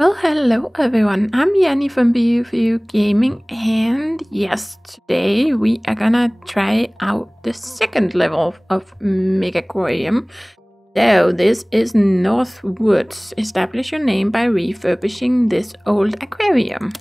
Well, hello everyone. I'm Yanni from BU4U Gaming, and yes, today we are gonna try out the second level of Megaquarium. So, this is Northwoods. Establish your name by refurbishing this old aquarium.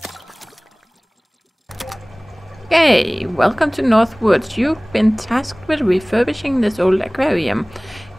Okay, welcome to Northwoods. You've been tasked with refurbishing this old aquarium.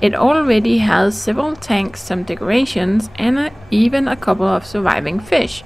It already has several tanks, some decorations, and a, even a couple of surviving fish.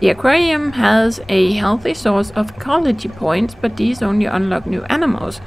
The aquarium has a healthy source of ecology points, but these only unlock new animals.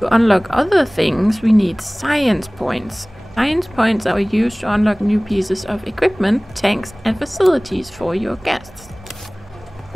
To unlock other things, we need science points. Science points are used to unlock new pieces of equipment, tanks, and facilities for your guests.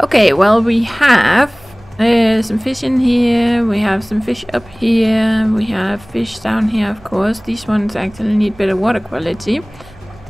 Okay, well, we have there's some fish in here, we have some fish up here, we have fish down here of course. These ones actually need better water quality.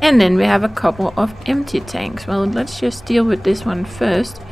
And then we have a couple of empty tanks. Well, let's just deal with this one first.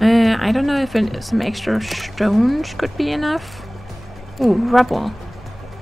Uh, I don't know if it, some extra stones could be enough. Ooh, rubble.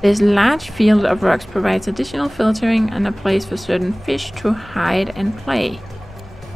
This large field of rocks provides additional filtering and a place for certain fish to hide and play.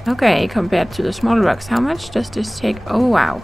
Okay, compared to the small rocks, how much does this take? Oh, wow.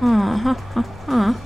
Uh.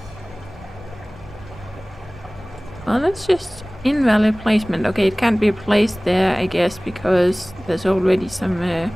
Well, that's just invalid placement. Okay, it can't be placed there, I guess, because there's already some uh,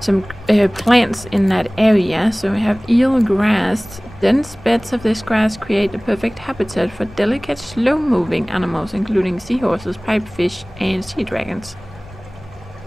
some uh, plants in that area. So we have eel grass. Dense beds of this grass create a perfect habitat for delicate, slow-moving animals, including seahorses, pipefish, and sea dragons.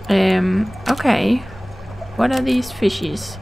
Um, okay. What are these fishes?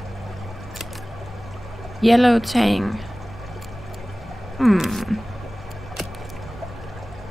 Yellow Tang. Hmm.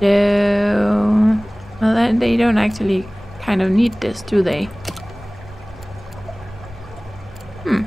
So... Well, they don't actually kind of need this, do they? Hmm.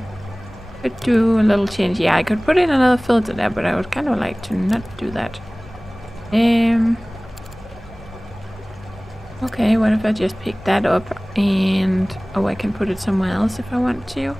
Could do a little change. Yeah, I could put in another filter there, but I would kind of like to not do that. Um... Okay, what if I just pick that up and... Oh, I can put it somewhere else if I want to.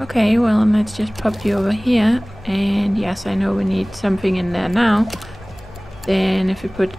Okay, well, let's just pop you over here. And yes, I know we need something in there now. Then if we put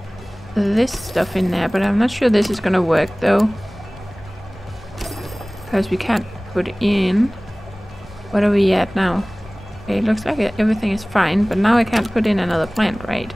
this stuff in there, but I'm not sure this is gonna work though. Because we can't put in... What are we at now? Okay, it looks like everything is fine, but now I can't put in another plant, right?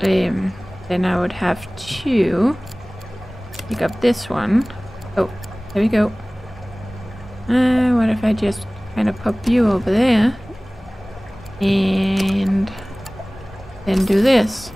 Um, then I would have to pick up this one. Oh, there we go. Uh, what if I just kind of pop you over there? And then do this.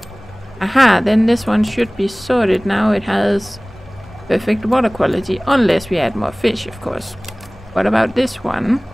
Aha, then this one should be sorted. Now it has perfect water quality. Unless we add more fish, of course. What about this one?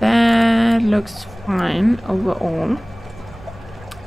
That looks fine overall.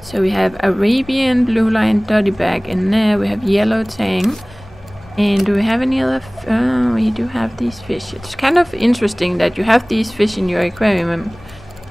So we have Arabian blue line dottyback in there. We have yellow tang. And do we have any other... Uh, we do have these fish. It's kind of interesting that you have these fish in your aquarium,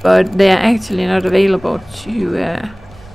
but they are actually not available to uh,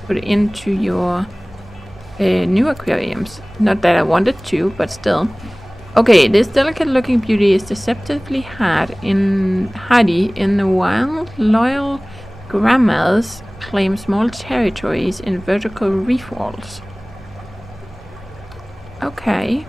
put into your uh, new aquariums. Not that I wanted to, but still. Okay, this delicate looking beauty is deceptively hard in hardy in the wild. Royal grammas claim small territories in vertical reef walls. Okay.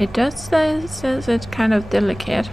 It does say says it's kind of delicate.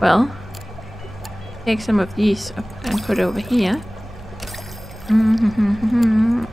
Well, take some of these and put it over here.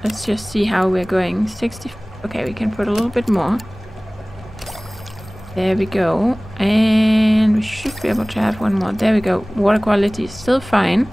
Let's just see how we're going. 60. Okay, we can put a little bit more. There we go. And we should be able to have one more. There we go. Water quality is still fine.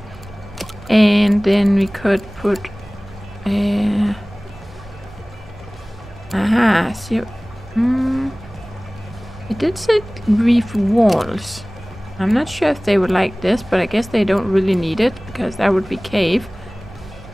And then we could put... Uh, aha, see Hmm. It did say reef walls. I'm not sure if they would like this, but I guess they don't really need it because that would be cave.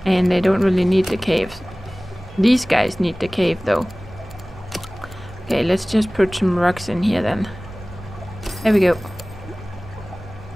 And they don't really need the caves. These guys need the cave though. Okay, let's just put some rocks in here then. There we go.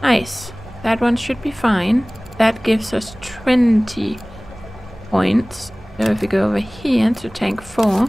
Nice. That one should be fine. That gives us 20 points. So if we go over here to tank 4,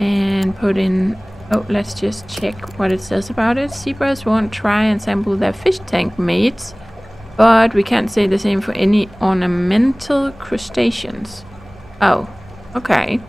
and put in oh let's just check what it says about it zebras won't try and sample their fish tank mates but we can't say the same for any ornamental crustaceans oh okay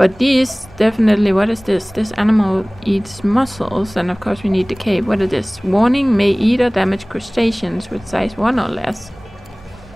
But these definitely, what is this? This animal eats mussels, and of course we need the cave. What is this? Warning, may eat or damage crustaceans with size 1 or less.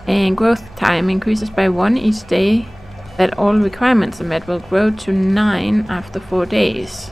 And growth time increases by 1 each day that all requirements are met will grow to 9 after 4 days.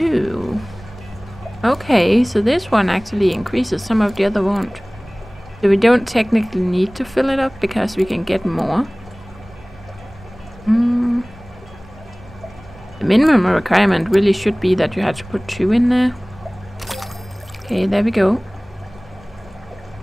Ooh. Okay, so this one actually increases, some of the other won't. So we don't technically need to fill it up because we can get more. Mm. The minimum requirement really should be that you had to put two in there. Okay, there we go.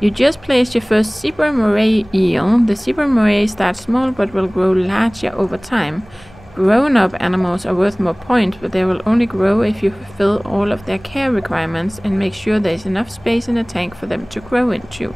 You just placed your first zebra moray eel. The zebra moray starts small but will grow larger over time. Grown-up animals are worth more points, but they will only grow if you fulfill all of their care requirements and make sure there is enough space in the tank for them to grow into.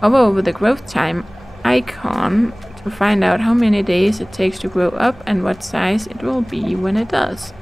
Hover over the growth time icon to find out how many days it takes to grow up and what size it will be when it does.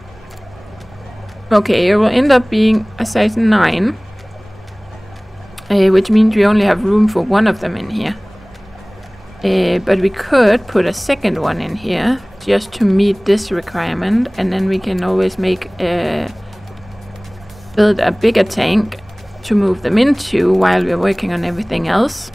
Okay, it will end up being a size 9 uh, which means we only have room for one of them in here. Uh, but we could put a second one in here just to meet this requirement and then we can always make a uh, build a bigger tank to move them into while we're working on everything else.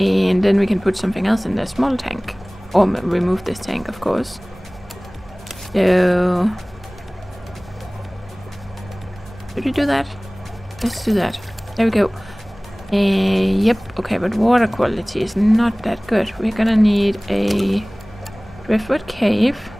And then we can put something else in the small tank. Or remove this tank of course. So should we do that? Let's do that. There we go uh, yep, okay, but water quality is not that good. We're gonna need a driftwood cave.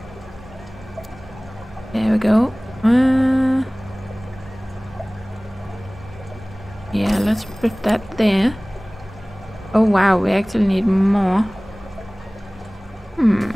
There we go. Uh, yeah, let's put that there. Oh wow, we actually need more. Hmm.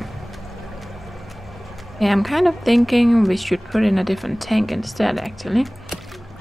Yeah, I'm kind of thinking we should put in a different tank instead, actually.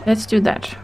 Let's do that.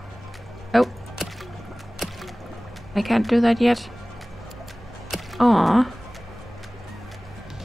Oh, I can't do that yet. Aw.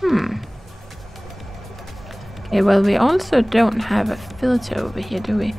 Hmm. Okay, well, we also don't have a filter over here, do we?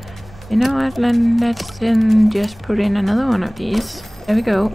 You know what, let's then just put in another one of these. There we go.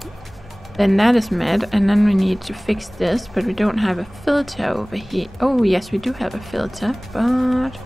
Then that is met, and then we need to fix this, but we don't have a filter over here. Oh, yes, we do have a filter, but...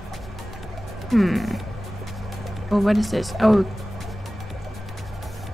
Hmm. Oh, what is this? Oh,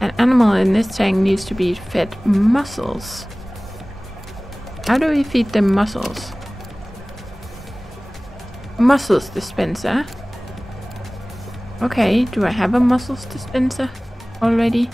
an animal in this tank needs to be fed mussels. How do we feed them mussels? Mussels dispenser. Okay, do I have a mussels dispenser already?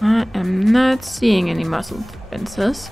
I am not seeing any mussel dispensers.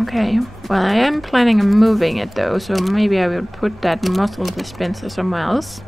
Okay, well I am planning on moving it though, so maybe I will put that mussel dispenser somewhere else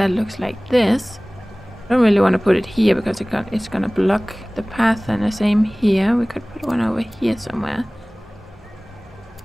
that looks like this. I don't really want to put it here because it it's going to block the path and the same here. We could put one over here somewhere.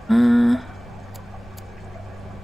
Uh,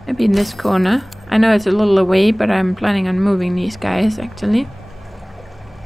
maybe in this corner. I know it's a little away, but I'm planning on moving these guys actually.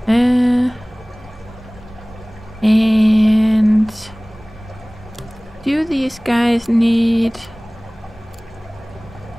Uh, and do these guys need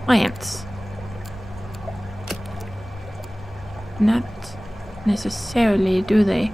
plants? Not necessarily, do they?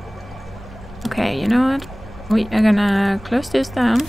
Okay, you know what? We are gonna close this down.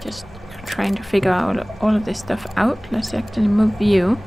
Just trying to figure out all of this stuff out. Let's actually move you.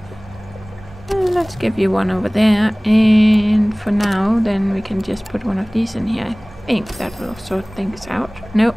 Uh, let's give you one over there. And for now, then we can just put one of these in here. I think that will sort things out. Nope.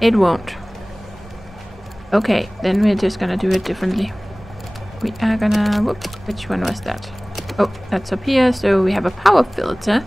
It won't. Okay, then we're just gonna do it differently. We are gonna... Whoop, which one was that? Oh, that's up here. So we have a power filter.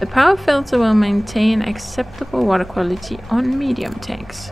The power filter will maintain acceptable water quality on medium tanks.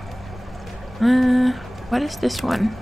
Uh, what is this one?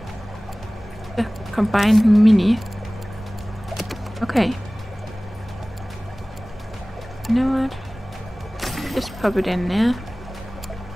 The combined mini. Okay. You know what? Just pop it in there.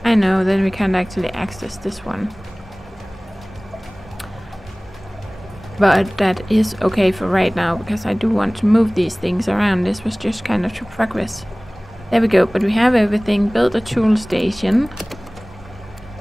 I know, then we can't actually access this one. But that is okay for right now, because I do want to move these things around. This was just kind of to progress. There we go, but we have everything. Build a tool station.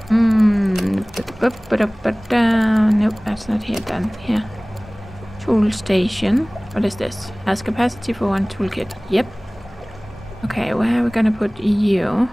Hmm. Nope, that's not here then. Here. Tool station. What is this? Has capacity for one toolkit. Yep. Okay, where are we gonna put you?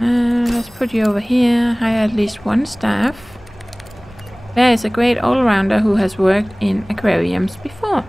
Uh, let's put you over here. Hire at least one staff. There is a great all-rounder who has worked in aquariums before.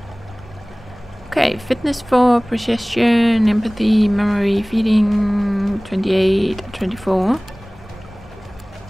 Okay, fitness for precision, empathy, memory, feeding, 28, 24.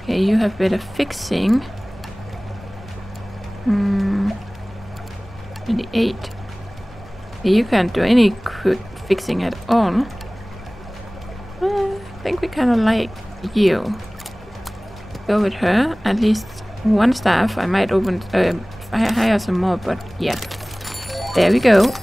Okay, you have better fixing. Hmm. 28. You can't do any quick fixing at all. I think we kind of like you. Go with her. At least one staff. I might open, uh, hire some more, but yeah. There we go.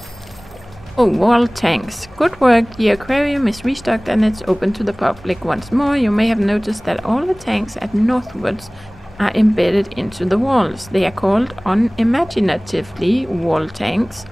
Oh, wall tanks. Good work. The aquarium is restocked and it's open to the public once more. You may have noticed that all the tanks at Northwoods are embedded into the walls. They are called unimaginatively wall tanks.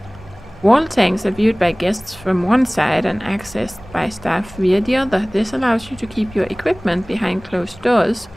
Wall tanks are viewed by guests from one side and accessed by staff via the other. This allows you to keep your equipment behind closed doors.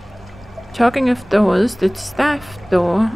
Talking of doors, the staff door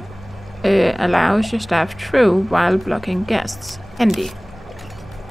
uh, allows your staff through while blocking guests. Handy.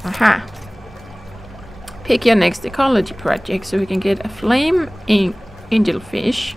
Aha. Pick your next ecology project so we can get a flame in angelfish.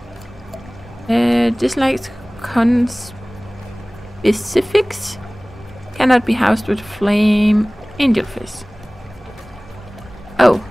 Uh, dislikes conspecifics cannot be housed with flame angelfish. Oh.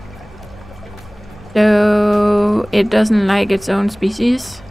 So it doesn't like its own species,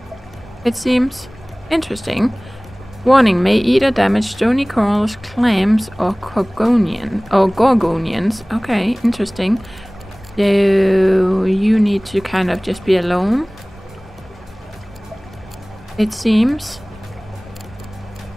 it seems. Interesting. Warning, may eat or damage stony corals, clams, or gorgonian or gorgonians. Okay, interesting. So you need to kind of just be alone. It seems.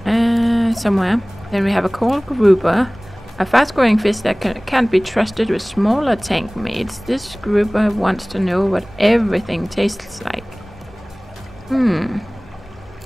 Uh, somewhere. Then we have a coral grouper. A fast-growing fish that can, can't be trusted with smaller tank mates. This grouper wants to know what everything tastes like. Hmm.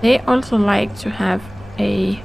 They also like to have a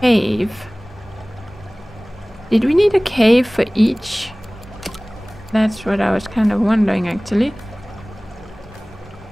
cave. Did we need a cave for each? That's what I was kind of wondering actually.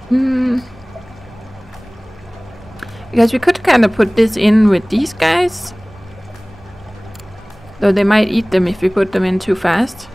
Hmm. Because we could kind of put this in with these guys. Though they might eat them if we put them in too fast.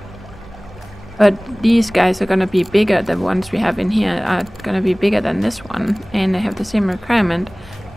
But these guys are gonna be bigger, the ones we have in here are gonna be bigger than this one. And they have the same requirement.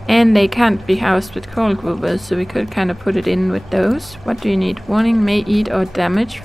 And they can't be housed with coral groupers, so we could kind of put it in with those. What do you need? Warning may eat or damage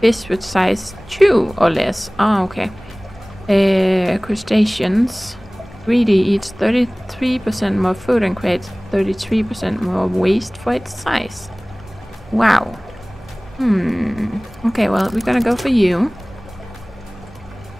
fish with size 2 or less. Oh, okay. Uh, crustaceans. Greedy eats 33% more food and creates 33% more waste for its size. Wow. Hmm. Okay, well, we're gonna go for you.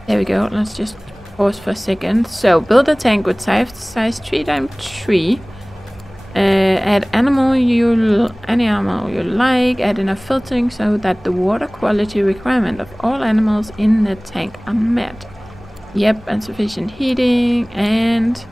There we go. Let's just pause for a second. So, build a tank with size, size 3 times 3. Uh, add animal you any animal you like. Add enough filtering so that the water quality requirement of all animals in the tank are met. Yep, and sufficient heating and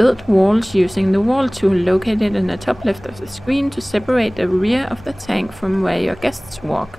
build walls using the wall tool located in the top left of the screen to separate the rear of the tank from where your guests walk.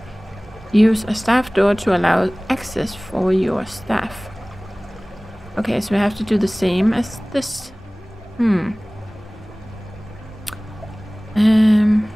Use a staff door to allow access for your staff. Okay, so we have to do the same as this. Hmm. Um.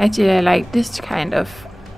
Actually, I like this kind of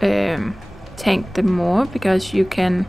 um, tank the more because you can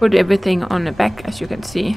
put everything on the back, as you can see,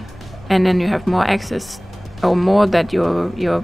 and then you have more access or more that your your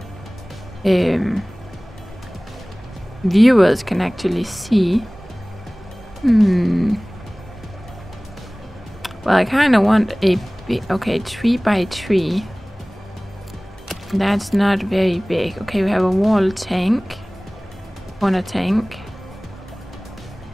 um, viewers can actually see. Hmm. Well, I kind of want a okay, tree by tree. That's not very big. Okay, we have a wall tank, corner tank,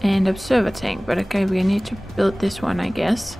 and observer tank. But okay, we need to build this one, I guess.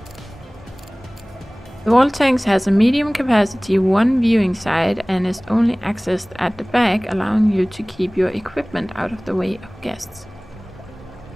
The wall tank has a medium capacity, one viewing side, and is only accessed at the back, allowing you to keep your equipment out of the way of guests.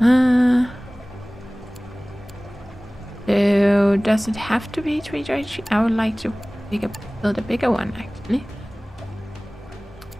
Uh, so does it have to be 3 I would like to a, build a bigger one actually.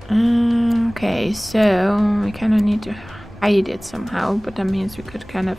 Uh, okay, so we kind of need to hide it somehow, but that means we could kind of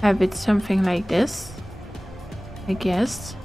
have it something like this, I guess.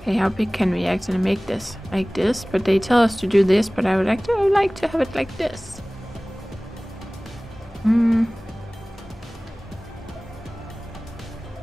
Okay, how big can we actually make this? Like this, but they tell us to do this, but I would actually like to have it like this. Hmm.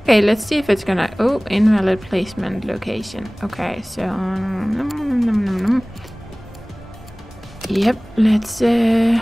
Okay, let's see if it's gonna... Oh, invalid placement location. Okay, so... Yep, let's uh,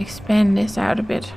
expand this out a bit.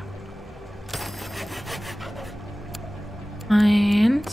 And...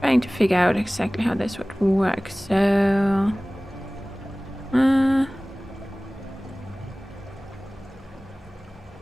Trying to figure out exactly how this would work, so... Uh,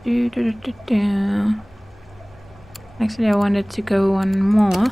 do, do, do, do. Actually, I wanted to go one more.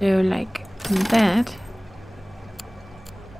So, like that.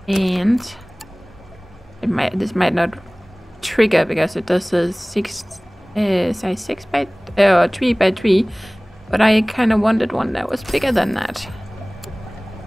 And it might this might not trigger because it does a six uh, size six by uh, three by three. But I kind of wanted one that was bigger than that.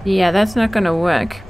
Yeah, that's not gonna work.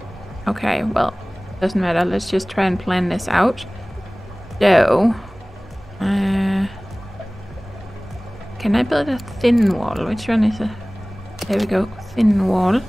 Okay, well, doesn't matter. Let's just try and plan this out. So, uh, can I build a thin wall? Which one is it? There we go. Thin wall.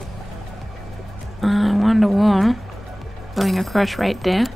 I uh, want a wall going across right there.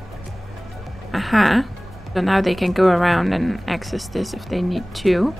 Aha. So now they can go around and access this if they need to.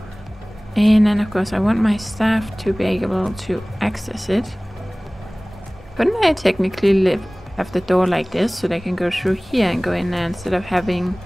And then of course I want my staff to be able to access it. Couldn't I technically live, have the door like this so they can go through here and go in there instead of having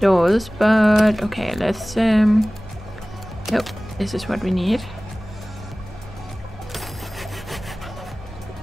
doors? But okay, let's um Yep, this is what we need.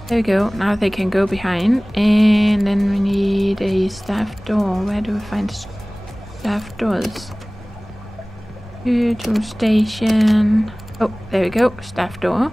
There we go, now they can go behind. And then we need a staff door. Where do we find staff doors? to station. Oh, there we go, staff door.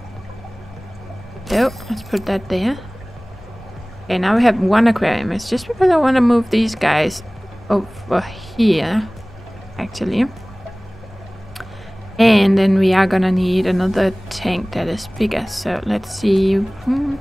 So, let's put that there. Okay, now we have one aquarium. It's just because I want to move these guys over here, actually. And then we are gonna need another tank that is bigger. So let's see. Hmm.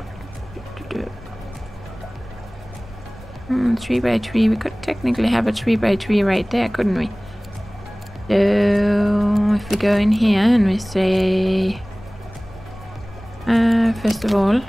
Hmm, three by three. We could technically have a three by three right there, couldn't we? So if we go in here and we say, uh, first of all,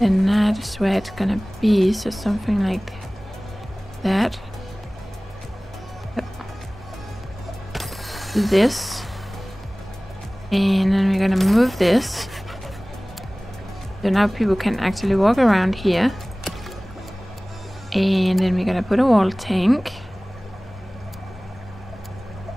then that's where it's gonna be. So something like that. this. And then we're gonna move this. So now people can actually walk around here. And then we're gonna put a wall tank.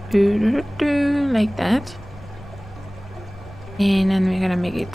Do, do, do, like that. And then we're gonna make it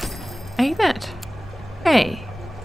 like that. Okay,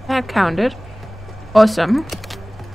that counted. Awesome.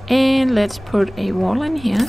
And let's put a wall in here.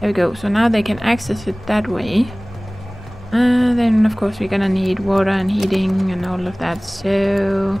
There we go. So now they can access it that way. Uh, then of course we're gonna need water and heating and all of that. So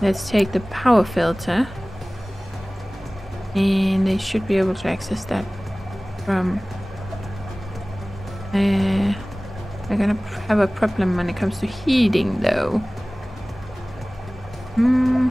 let's take the power filter. And they should be able to access that from... Uh, they're gonna have a problem when it comes to heating though. Hmm.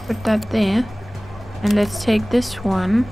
put that there. And let's take this one.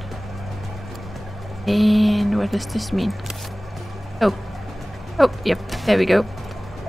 And what does this mean? Oh. Oh, yep, there we go.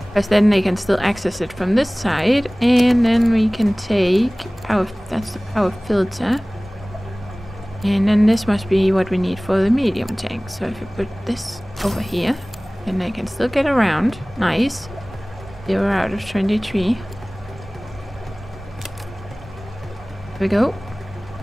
Because then they can still access it from this side. And then we can take power, that's the power filter. And then this must be what we need for the medium tank. So if we put this over here, then they can still get around. Nice. Zero out of 23. There we go.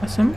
Awesome.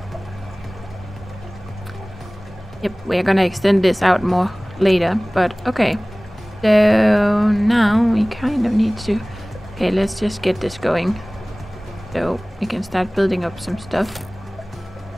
Yep, we're gonna extend this out more later, but okay. So now we kind of need to... Okay, let's just get this going. So we can start building up some stuff.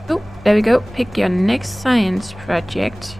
Oh, there we go. Pick your next science project.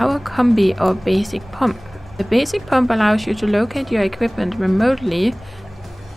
Our combi or basic pump. The basic pump allows you to locate your equipment remotely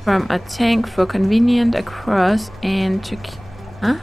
from a tank for convenient across and to huh?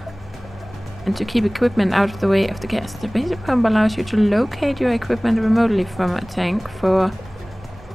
And to keep equipment out of the way of the guests. The basic pump allows you to locate your equipment remotely from a tank for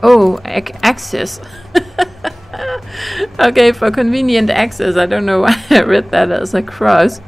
oh ac access. okay, for convenient access. I don't know why I read that as a cross.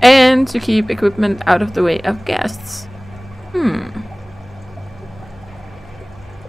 And to keep equipment out of the way of guests. Hmm.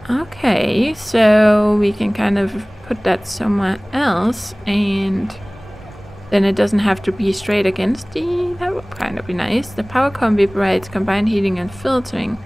Okay, so we can kind of put that somewhere else and then it doesn't have to be straight against the... That would kind of be nice. The power combi provides combined heating and filtering.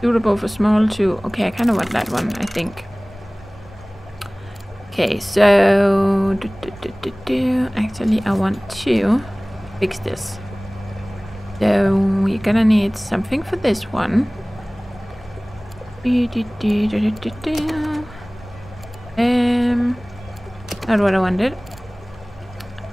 Suitable for small too. Okay, I kind of want that one, I think. Okay, so... Do, do, do, Actually, I want to fix this. So, we're gonna need something for this one. Um, not what I wanted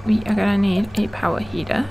we are gonna need a power heater.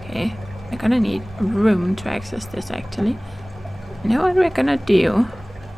Okay, we're gonna need room to access this actually. Know what we're gonna do?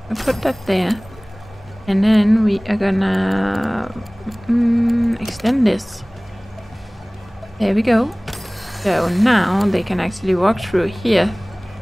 We'll put that there. And then we are gonna mm, extend this. There we go. So now they can actually walk through here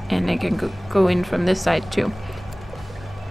and they can go, go in from this side too.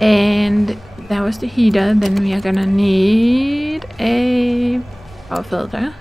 And that was the heater. Then we are gonna need a power filter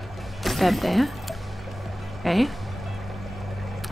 that there. Okay.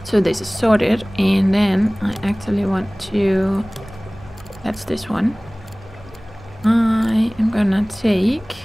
So this is sorted and then I actually want to that's this one. I am gonna take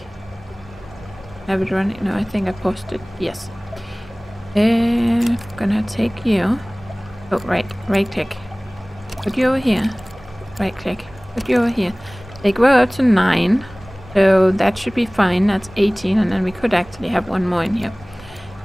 have it running no I think I posted yes. Uh, gonna take you oh right right click put you over here right click put you over here they grow up to nine so that should be fine. That's 18 and then we could actually have one more in here.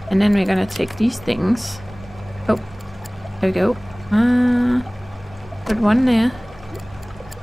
And then we're gonna take these things. Oh, there we go. Uh, put one there.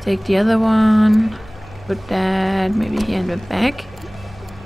Take the other one. Put that maybe here in the back.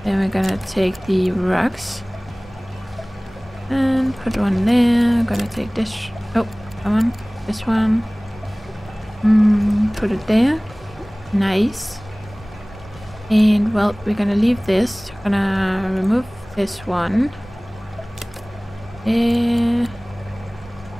Then we're gonna take the rocks. And put one there. Gonna take this. Oh, come on. This one. Mm, put it there. Nice. And well, we're gonna leave this. We're gonna remove this one. Uh,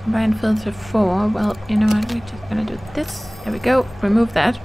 combine filter 4. Well, you know what? We're just gonna do this. There we go. Remove that.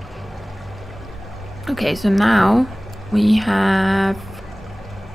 Okay, so now we have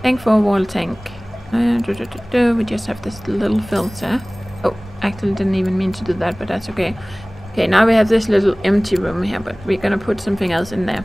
tank for wall tank. Uh, do, do, do, we just have this little filter. Oh, actually didn't even mean to do that, but that's okay. Okay, now we have this little empty room here, but we're gonna put something else in there.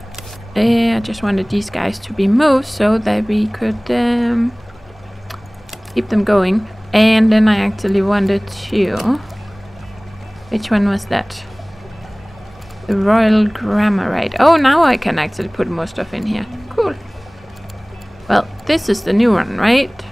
Uh, I just wanted these guys to be moved so that we could um, keep them going. And then I actually wanted to... Which one was that? The Royal Gramarite. Oh, now I can actually put more stuff in here. Cool. Well, this is the new one, right?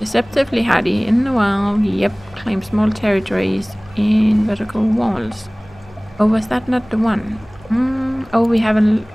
Deceptively hardy in the wild. Yep, claim small territories in vertical walls. Oh, was that not the one? Mm, oh, we haven't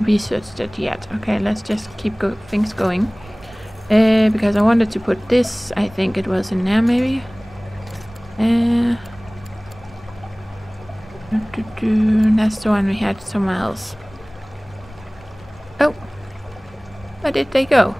researched it yet. Okay, let's just keep go things going. Uh, because I wanted to put this, I think it was in there maybe. Uh, that's the one we had somewhere else. Oh, where did they go?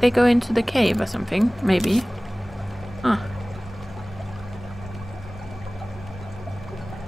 They go into the cave or something, maybe. Huh.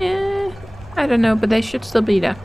Yeah, I don't know, but they should still be there.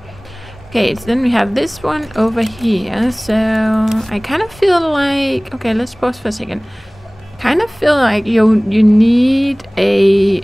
Okay, so then we have this one over here. So I kind of feel like... Okay, let's pause for a second. kind of feel like you, you need a...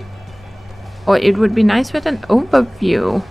Or it would be nice with an overview.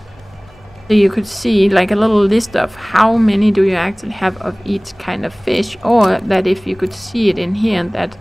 So you could see like a little list of how many do you actually have of each kind of fish. Or that if you could see it in here and that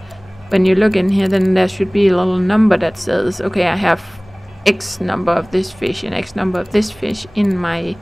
when you look in here then there should be a little number that says okay I have X number of this fish and X number of this fish in my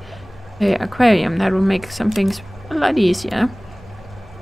uh, aquarium. That will make some things a lot easier.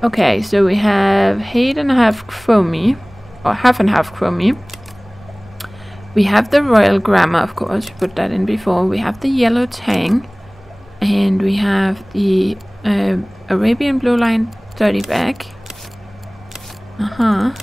Okay, so we have eight and a half chromis, or half and half chromis. We have the Royal Gramma, of course, we put that in before. We have the Yellow Tang, and we have the uh, Arabian Blue Line Dottyback. Uh-huh.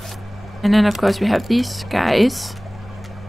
And then, of course, we have these guys.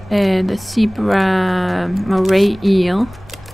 Uh, the Zebra Moray Eel.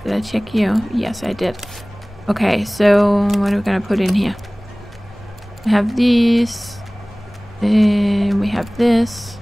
Did I check you? Yes, I did. Okay, so what are we gonna put in here? We have these. Then we have this.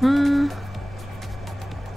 Hmm.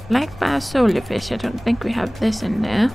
Black bass fish. I don't think we have this in there.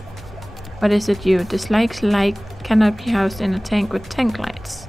What is it you? Dislikes light cannot be housed in a tank with tank lights.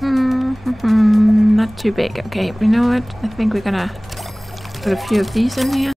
Hmm, hmm, hmm, not too big. Okay, we know what? I think we're gonna put a few of these in here.